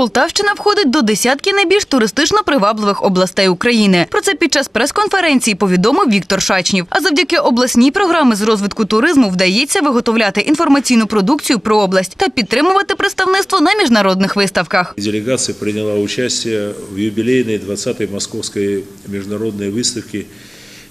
Полтавщина входить до десятки найбільш туристично привабливих областей України. Про це під час прес-конференції повідомив Віктор Шачнів. А завдяки обласній програмі з розвитку туризму вдається виготовляти інформаційну продукцію про область та підтримувати представництво на міжнародних виставках. Делегация приняла участие в юбилейной 20-й Московской международной выставке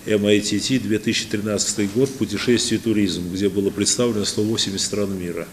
MITT 2013 год «Путешествие и туризм», где было представлено 180 стран мира.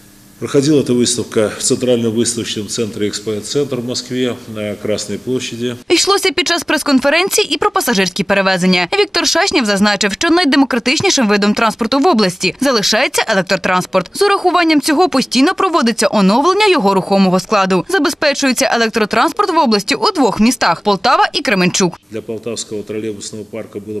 Проходила эта выставка в Центральном выставочном центре «Экспоцентр» в Москве на Красной площади. Йшлося під час прес-конференції і про пасажирські перевезення. Віктор Шашнів зазначив, що найдемократичнішим видом транспорту в області залишається електротранспорт. З урахуванням цього постійно проводиться оновлення його рухомого складу. Забезпечується електротранспорт в області у двох містах Полтава і Кременчук. Для Полтавского троллейбусного парка было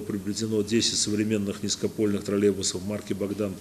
приобретено 10 современных низкопольных троллейбусов марки «Богдан»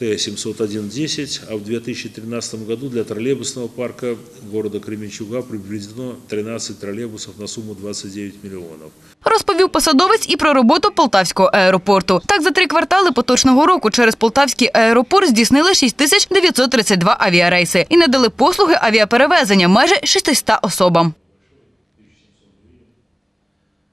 Т-701-10, а в 2013 году для троллейбусного парка города Кременчуга приобретено 13 троллейбусов на сумму 29 миллионов. Розповів посадовець і про роботу Полтавського аеропорту. Так, за три квартали поточного року через Полтавський аеропорт здійснили 6932 авіарейси і надали послуги авіаперевезення майже 600 особам.